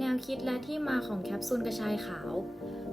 แนวคิดและที่มาของแคปซูลกระชายขาว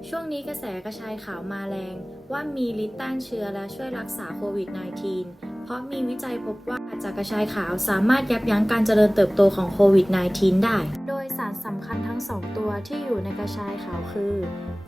ช่วงนี้กระแสกระชายขาวมาแรง ว่ามีฤทธิ์ต้านเชื้อและช่วยรักษาโควิด -19 เพราะมีวิจัยพบว่าจากกระชายขาวสามารถยับยั้งการเจริญเติบโตของโควิด -19 ได้ โดยสารสำคัญทั้ง 2 ตัวที่อยู่ในกระชายขาวคือ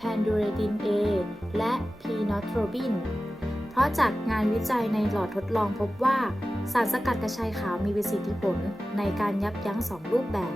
p a n d u r e t i n A และ p n o t r o b i n เพราะจากงานวิจัยในหลอดทดลองพบว่าสารสกัดกระชายขาวมีประสิทธิผลในการยับยั้ง 2 รูปแบบ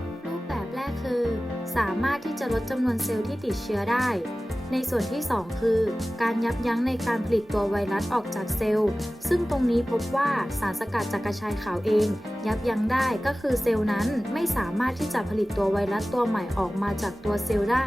แรกคือ สามารถที่จะลดจำนวนเซลล์ที่ติดเชื้อได้ ในส่วนที่ 2 คือ การยับยั้งในการผลิตตัวไวรัสออกจากเซลล์ ซึ่งตรงนี้พบว่าสารสกัดจากกระชายขาวเอง ยับยั้งได้ก็คือเซลล์นั้นไม่สามารถที่จะผลิตตัวไวรัสตัวใหม่ออกมาจากตัวเซลล์ได้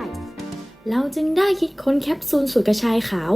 เราจึงได้คิดค้นแคปซูลสูตรกระชายขาว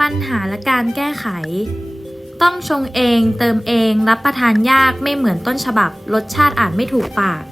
ปัญหาและการแก้ไข ต้องชงเองเติมเองรับประทานยากไม่เหมือนต้นฉบับ รสชาติอ่านไม่ถูกปาก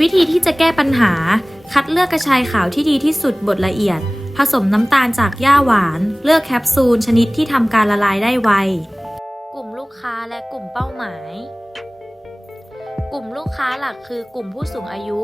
วิธีที่จะแก้ปัญหา คัดเลือกกระชายขาวที่ดีที่สุดบดละเอียด ผสมน้ำตาลจากหญ้าหวาน เลือกแคปซูลชนิดที่ทำการละลายได้ไว กลุ่มลูกค้าและกลุ่มเป้าหมาย กลุ่มลูกค้าหลักคือกลุ่มผู้สูงอายุ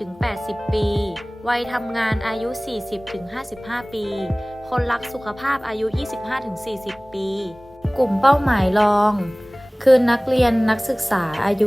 60-80 ปี วัยทำงานอายุ 40-55 ปี คนรักสุขภาพอายุ 25-40 ปี กลุ่มเป้าหมายรอง คือนักเรียนนักศึกษาอายุ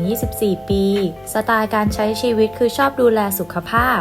15-24 ปี สไตล์การใช้ชีวิตคือชอบดูแลสุขภาพ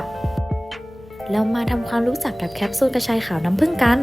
แล้วมาทำความรู้จักกับแคปซูลกระชายขาวน้ำผึ้งกัน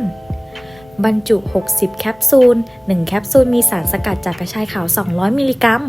บรรจุ 60 แคปซูล 1 แคปซูลมีสารสกัดจากกระชายขาว 200 มิลลิกรัม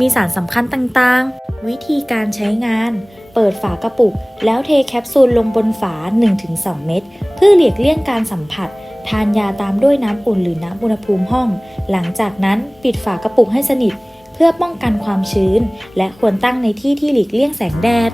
มีสารสำคัญต่างๆ วิธีการใช้งาน เปิดฝากระปุก แล้วเทแคปซูลลงบนฝา 1-2 เม็ดเพื่อหลีกเลี่ยงการสัมผัส ทานยาตามด้วยน้ำอุ่นหรือน้ำอุณหภูมิห้อง หลังจากนั้นปิดฝากระปุกให้สนิท เพื่อป้องกันความชื้น และควรตั้งในที่ที่หลีกเลี่ยงแสงแดด